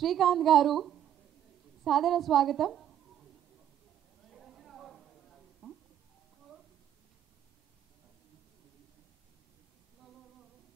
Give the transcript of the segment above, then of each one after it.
శ్రీకాంత్ గారు సాదర స్వాగతం.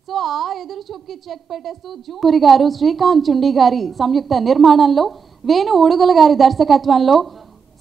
సో ఆ ఎదురు చూపుకి చెక్ పెట్టేస్తూ జూపురి గారు శ్రీకాంత్ చుండి గారి సంయుక్త నిర్మాణంలో వేణు ఉడుగుల గారి దర్శకత్వంలో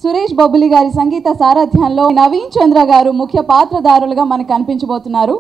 సురేష్ బొబ్బులి గారి సంగీత సారథ్యంలో నవీన్ చంద్ర గారు ముఖ్య పాత్రధారులుగా మనకు కనిపించబోతున్నారు.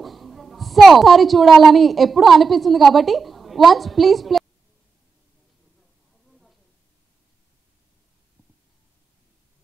సో ఒకసారి చూడాలని ఎప్పుడూ అనిపిస్తుంది కాబట్టి వన్స్ ప్లీజ్ ప్లే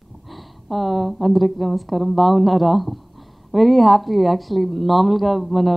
ఆ, అందరికి నమస్కారం. బాగున్నారా? వెరీ హ్యాపీ యాక్చువల్లీ నార్మల్గా మన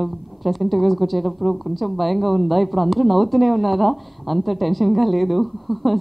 ప్రెస్ ఇంటర్వ్యూస్కి వచ్చేటప్పుడు కొంచెం భయంగా ఉందా? ఇప్పుడు అందరూ నవ్వుతూనే ఉన్నారా? అంత టెన్షన్గా లేదు.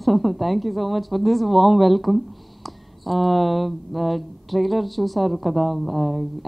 So thank you so much for this warm welcome trailer చూసారు కదా.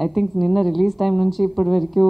ఐ థింక్ నిన్న రిలీజ్ టైం నుంచి ఇప్పటి వరకు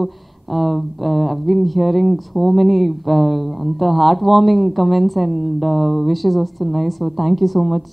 I been hearing so many అంత heart warming comments and wishes వస్తున్నాయి. So thank you so much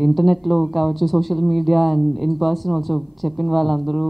ఇంటర్నెట్లో కావచ్చు social media and in person also చెప్పిన వాళ్ళందరూ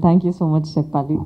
థ్యాంక్ యూ సో మచ్ చెప్పాలి